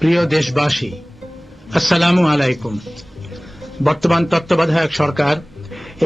প্রিয় দেশবাসী, আসসালামু আলাইকুম। বর্তমান তত্ত্বাবধায়ক সরকার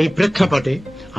এই প্রেক্ষাপটে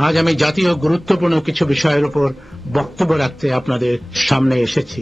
আজ আমি জাতীয় গুরুত্বপূর্ণ কিছু বিষয়ের উপর বক্তব্য রাখতে আপনাদের সামনে এসেছি।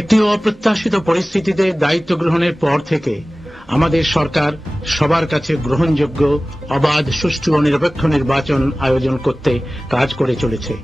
একটি অপ্রত্যাশিত পরিস্থিতিতে দায়িত্ব গ্রহণের পর থেকে আমাদের সরকার সবার কাছে গ্রহণযোগ্য, অবাধ, সুষ্ঠু ও নিরপেক্ষ নির্বাচন আয়োজন করতে কাজ করে চলেছে।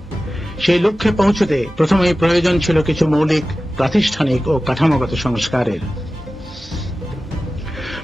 সেই লক্ষ্যে পৌঁছতে প্রথমেই প্রয়োজন ছিল কিছু মৌলিক, প্রাতিষ্ঠানিক ও কাঠামোগত সংস্কারের।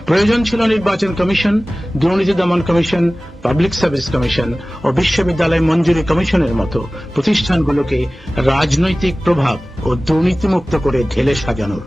প্রয়োজন ছিল নির্বাচন কমিশন, দুর্নীতি দমন কমিশন, পাবলিক সার্ভিস কমিশন ও বিশ্ববিদ্যালয় মঞ্জুরি কমিশনের মতো প্রতিষ্ঠানগুলোকে রাজনৈতিক প্রভাব ও দুর্নীতিমুক্ত করে ঢেলে সাজানোর।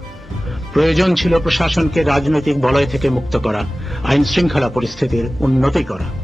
প্রয়োজন ছিল প্রশাসনকে রাজনৈতিক বলয় থেকে মুক্ত করা আইন শৃঙ্খলা পরিস্থিতির উন্নতি করা।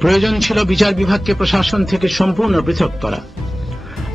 প্রয়োজন ছিল বিচার বিভাগকে প্রশাসন থেকে সম্পূর্ণ পৃথক করা।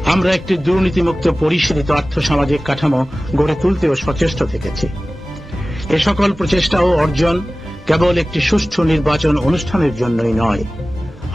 আমরা একটি দুর্নীতিমুক্ত, পরিশীলিত আর্থসামাজিক কাঠামো গড়ে তুলতেও সচেষ্ট থেকেছি। এ সকল প্রচেষ্টা ও অর্জন কেবল একটি সুষ্ঠু নির্বাচন অনুষ্ঠানের জন্যই নয়।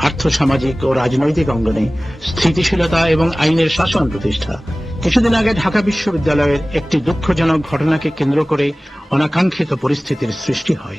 আর্থসামাজিক ও রাজনৈতিক অঙ্গনে স্থিতিশীলতা এবং আইনের শাসন প্রতিষ্ঠা। কিছুদিন আগে ঢাকা বিশ্ববিদ্যালয়ের একটি দুঃখজনক ঘটনাকে কেন্দ্র করে অনাকাঙ্ক্ষিত পরিস্থিতির সৃষ্টি হয়।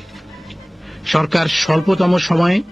সরকার স্বল্পতম সময়ে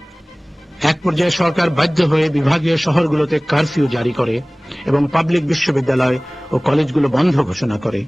এক পর্যায়ে সরকার বাধ্য হয়ে বিভাগীয় শহরগুলোতে কারফিউ জারি করে এবং পাবলিক বিশ্ববিদ্যালয় ও কলেজগুলো বন্ধ ঘোষণা করে।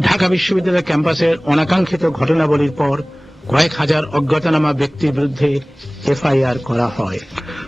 ঢাকা বিশ্ববিদ্যালয় ক্যাম্পাসের অনাকাঙ্ক্ষিত ঘটনাবলীর পর কয়েক হাজার অজ্ঞাতনামা ব্যক্তির বিরুদ্ধে এফআইআর করা হয়।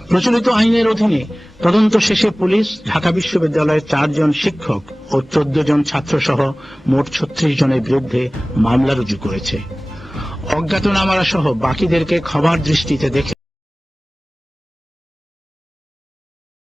প্রচলিত আইনের অধীনে তদন্ত শেষে পুলিশ, ঢাকা বিশ্ববিদ্যালয়ের চারজন শিক্ষক ও চোদ্দ জন ছাত্র সহ মোট ছত্রিশ জনের বিরুদ্ধে মামলা রুজু করেছে। অজ্ঞাতনামারা সহ বাকিদেরকে ক্ষমার দৃষ্টিতে দেখে